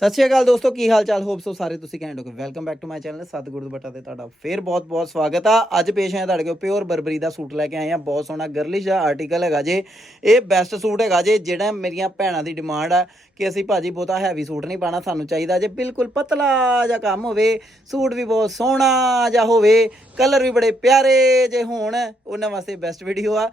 ਸਤਿ ਸ਼੍ਰੀ ਅਕਾਲ ਦੋਸਤੋ, ਕੀ ਹਾਲ ਚਾਲ? ਹੋਪ ਸੋ ਸਾਰੇ ਤੁਸੀਂ ਕਹਿੰਦੇ ਹੋ welcome back to my channel ਸਤਿਗੁਰੂ ਦੇ ਤੇ ਤੁਹਾਡਾ ਫੇਰ ਬਹੁਤ ਬਹੁਤ ਸਵਾਗਤ ਆ। ਅੱਜ ਪੇਸ਼ ਆਇਆ ਤੁਹਾਡੇ ਕੋਲ ਪਿਓਰ ਬਰਬਰੀ ਦਾ ਸੂਟ ਲੈ ਕੇ ਆਏ ਆ, ਬਹੁਤ ਸੋਹਣਾ ਗਰਲਿਸ਼ ਦਾ ਆਰਟੀਕਲ ਹੈਗਾ ਜੇ। ਇਹ ਬੈਸਟ ਸੂਟ ਹੈਗਾ ਜੇ, ਜਿਹੜਾ ਮੇਰੀਆਂ ਭੈਣਾਂ ਦੀ ਡਿਮਾਂਡ ਆ ਕਿ ਅਸੀਂ ਭਾਜੀ ਬਹੁਤਾ ਹੈਵੀ ਸੂਟ ਨਹੀਂ ਪਾਣਾ ਸਾਨੂੰ ਚਾਹੀਦਾ ਜੇ ਬਿਲਕੁਲ ਪਤਲਾ ਜਿਹਾ ਕੰਮ ਹੋਵੇ, ਸੂਟ ਵੀ ਬਹੁਤ ਸੋਹਣਾ ਜਿਹਾ ਹੋਵੇ ਕਲਰ ਵੀ ਬੜੇ ਪਿਆਰੇ ਜੇ ਹੋਣ, ਉਹਨਾਂ ਵਾਸਤੇ ਬੈਸਟ ਵੀਡੀਓ ਆ।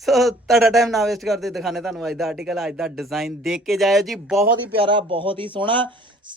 ਸੋ ਤੁਹਾਡਾ ਟਾਈਮ ਨਾ ਵੇਸਟ ਕਰਦੇ ਦਿਖਾਣੇ ਤੁਹਾਨੂੰ ਅੱਜ ਦਾ ਆਰਟੀਕਲ ਅੱਜ ਦਾ ਡਿਜ਼ਾਈਨ ਦੇਖ ਕੇ ਜਾਇਓ ਜੀ। ਬਹੁਤ ਹੀ ਪਿਆਰਾ, ਬਹੁਤ ਹੀ ਸੋਹਣਾ।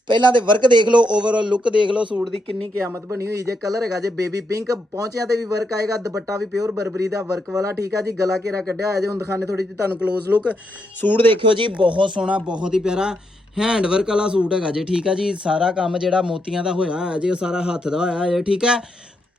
ਪਹਿਲਾਂ ਤੇ ਵਰਕ ਦੇਖ ਲਓ ਓਵਰਆਲ ਲੁੱਕ ਦੇਖ ਲਓ, ਸੂਟ ਦੀ ਕਿੰਨੀ ਕਿਆਮਤ ਬਣੀ ਹੋਈ, ਜੇ ਕਲਰ ਹੈਗਾ ਜੇ ਬੇਬੀ ਪਿੰਕ ਪਹੁੰਚਿਆਂ ਤੇ ਵੀ ਵਰਕ ਆਏਗਾ, ਦੁਪੱਟਾ ਵੀ ਪਿਓਰ ਬਰਬਰੀ ਦਾ ਵਰਕ ਵਾਲਾ, ਠੀਕ ਆ ਜੀ, ਗਲਾ ਘੇਰਾ ਕੱਢਿਆ ਹੋਇਆ ਜੇ, ਹੁਣ ਦਿਖਾਣੇ ਥੋੜੀ ਜੀ ਤੁਹਾਨੂੰ ক্লোਜ਼ ਲੁੱਕ ਸੂਟ ਦੇਖਿਓ ਜੀ, ਬਹੁਤ ਸੋਹਣਾ, ਬਹੁਤ ਹੀ ਪਿਆਰਾ ਹੈਂਡ ਵਰਕ ਵਾਲਾ ਸੂਟ ਹੈਗਾ ਜੇ, ਠੀਕ ਆ ਜੀ, ਸਾਰਾ ਕੰਮ ਜਿਹੜਾ ਮੋਤੀਆਂ ਦਾ ਹੋਇਆ ਹੋਇਆ ਜੇ, ਉਹ ਸਾਰਾ ਹੱਥ ਦਾ ਹੋਇਆ ਹੈ ਠੀਕ ਹੈ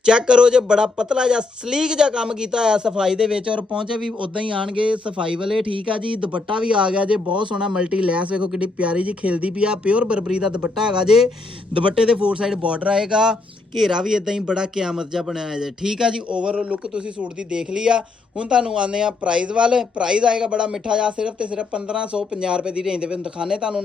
ਚੈੱਕ ਕਰੋ ਜੇ ਬੜਾ ਪਤਲਾ ਜਿਹਾ ਸਲੀਕ ਜਿਹਾ ਕੰਮ ਕੀਤਾ ਹੋਇਆ ਸਫ਼ਾਈ ਦੇ ਵਿੱਚ ਔਰ ਪਹੁੰਚੇ ਵੀ ਉਦਾਂ ਹੀ ਆਣਗੇ, ਸਫ਼ਾਈ ਵਾਲੇ ਠੀਕ ਆ ਜੀ, ਦੁਪੱਟਾ ਵੀ ਆ ਗਿਆ ਜੇ, ਬਹੁਤ ਸੋਹਣਾ ਮਲਟੀ ਲੈਸ, ਵੇਖੋ ਕਿੰਨੀ ਪਿਆਰੀ ਜੀ ਖਿਲਦੀ ਪਈ ਆ ਪਿਓਰ ਬਰਬਰੀ ਦਾ ਦੁਪੱਟਾ ਹੈਗਾ ਜੇ, ਦੁਪੱਟੇ ਦੇ ਫੋਰ ਸਾਈਡ ਬਾਰਡਰ ਆਏਗਾ, ਘੇਰਾ ਵੀ ਇਦਾਂ ਹੀ ਬੜਾ ਕਿਆਮਤ ਜਿਹਾ ਬਣਾਇਆ ਹੋਇਆ ਜੇ, ਠੀਕ ਆ ਜੀ ਓਵਰਆਲ ਲੁੱਕ ਤੁਸੀਂ ਸੂਟ ਦੀ ਦੇਖ ਲਈ ਆ, ਹੁਣ ਤੁਹਾਨੂੰ ਆਉਂਦੇ ਆ ਪ੍ਰਾਈਸ ਵੱਲ ਪ੍ਰਾਈਸ ਆਏਗਾ ਬੜਾ ਮਿੱਠਾ ਜਿਹਾ, ਸਿਰਫ ਤੇ ਸਿਰਫ 1550 ਰੁਪਏ ਦੀ ਰੇਂਜ ਦੇ ਵਿੱਚ ਦਿਖਾਣੇ ਤੁਹਾਨੂੰ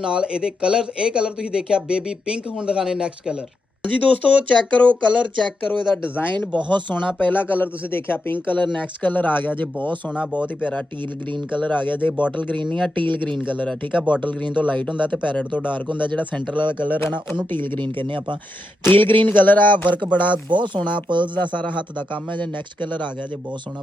ਨਾਲ ਇਹਦੇ ਕਲਰ ਇਹ ਕਲਰ ਤੁਸੀਂ ਦੇਖਿਆ ਬੇਬੀ ਪਿੰਕ ਹੁਣ ਦਿਖਾਣੇ ਨੈਕਸਟ ਕਲਰ ਜੀ ਦੋਸਤੋ ਚੈੱਕ ਕਰੋ ਕਲਰ ਚੈੱਕ ਕਰੋ, ਇਹਦਾ ਡਿਜ਼ਾਈਨ ਬਹੁਤ ਸੋਹਣਾ। ਪਹਿਲਾ ਕਲਰ ਤੁਸੀਂ ਦੇਖਿਆ ਪਿੰਕ ਕਲਰ ਨੈਕਸਟ ਕਲਰ ਆ ਗਿਆ ਜੇ, ਬਹੁਤ ਸੋਹਣਾ, ਬਹੁਤ ਹੀ ਪਿਆਰਾ ਟੀਲ ਗ੍ਰੀਨ ਕਲਰ ਆ ਗਿਆ ਜੇ। ਬੋਟਲ ਗ੍ਰੀਨ ਨਹੀਂ ਆ ਟੀਲ ਗ੍ਰੀਨ ਕਲਰ ਆ, ਠੀਕ ਆ? ਬੋਟਲ ਗ੍ਰੀਨ ਤੋਂ ਲਾਈਟ ਹੁੰਦਾ ਤੇ ਪੈਰਟ ਤੋਂ ਡਾਰਕ ਹੁੰਦਾ, ਜਿਹੜਾ ਸੈਂਟਰ ਵਾਲਾ ਕਲਰ ਆ ਨਾ, ਉਹਨੂੰ ਟੀਲ ਗ੍ਰੀਨ ਕਹਿੰਦੇ ਆਪਾਂ। ਟੀਲ ਗ੍ਰੀਨ ਕਲਰ ਆ ਵਰਕ ਬੜਾ, ਬਹੁਤ ਸੋਹਣਾ ਪਰਲਸ ਦਾ ਸਾਰਾ ਹੱਥ ਦਾ ਕੰਮ ਹੈ ਜੇ। ਨੈਕਸਟ ਕਲਰ ਆ ਗਿਆ ਜੇ, ਬਹੁਤ ਸੋਹਣਾ,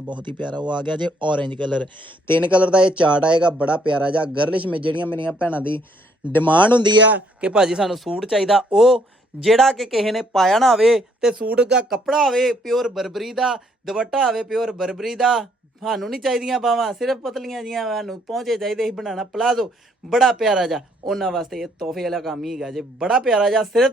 ਬਹੁਤ ਹੀ ਪਿਆਰਾ, ਉਹ ਆ ਗਿਆ ਜੇ orange ਕਲਰ ਤਿੰਨ ਕਲਰ ਦਾ ਇਹ ਚਾਰਟ ਆਏਗਾ, ਬੜਾ ਪਿਆਰਾ ਜਿਹਾ ਗਰਲਿਸ਼ ਮੇ ਜਿਹੜੀਆਂ ਮੇਰੀਆਂ ਭੈਣਾਂ ਦੀ ਡਿਮਾਂਡ ਹੁੰਦੀ ਆ ਕਿ ਭਾਜੀ ਸਾਨੂੰ ਸੂਟ ਚਾਹੀਦਾ। ਉਹ ਜਿਹੜਾ ਕਿ ਕਿਸੇ ਨੇ ਪਾਇਆ ਨਾ ਹੋਵੇ ਤੇ ਸੂਟ ਦਾ ਕੱਪੜਾ ਹੋਵੇ ਪਿਓਰ ਬਰਬਰੀ ਦਾ, ਦੁਪੱਟਾ ਹੋਵੇ ਪਿਓਰ ਬਰਬਰੀ ਦਾ ਸਾਨੂੰ ਨਹੀਂ ਚਾਹੀਦੀਆਂ ਬਾਵਾਂ, ਸਿਰਫ ਪਤਲੀਆਂ ਜੀਆਂ ਸਾਨੂੰ ਪਹੁੰਚੇ ਚਾਹੀਦੇ ਸੀ ਬਣਾਉਣਾ ਪਲਾਜ਼ੋ। ਬੜਾ ਪਿਆਰਾ ਜਾ ਉਹਨਾਂ ਵਾਸਤੇ ਇਹ ਤੋਹਫੇ ਵਾਲਾ ਕੰਮ ਹੀ ਹੈਗਾ ਜੇ। ਬੜਾ ਪਿਆਰਾ ਜਾ ਸਿਰਫ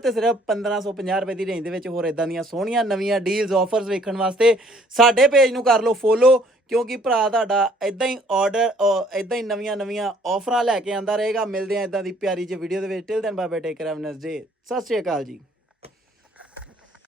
ਤੇ ਸਿਰਫ 1550 ਰੁਪਏ ਦੀ ਰੇਂਜ ਦੇ ਵਿੱਚ ਹੋਰ ਇਦਾਂ ਦੀਆਂ ਸੋਹਣੀਆਂ ਨਵੀਆਂ ਡੀਲਸ ਆਫਰਸ ਵੇਖਣ ਵਾਸਤੇ ਸਾਡੇ ਪੇਜ ਨੂੰ ਕਰ ਲਓ ਫੋਲੋ ਕਿਉਂਕਿ ਭਰਾ ਤੁਹਾਡਾ ਇਦਾਂ ਹੀ ਆਰਡਰ ਇਦਾਂ ਹੀ ਨਵੀਆਂ ਨਵੀਆਂ ਆਫਰਾਂ ਲੈ ਕੇ ਆਂਦਾ ਰਹੇਗਾ। ਮਿਲਦੇ ਆ ਇਦਾਂ ਦੀ ਪਿਆਰੀ ਜਿਹੀ ਵੀਡੀਓ ਦੇ ਵਿੱਚ। Till then bye bye take care have nice day ਸਤਿ ਸ਼੍ਰੀ ਅਕਾਲ ਜੀ।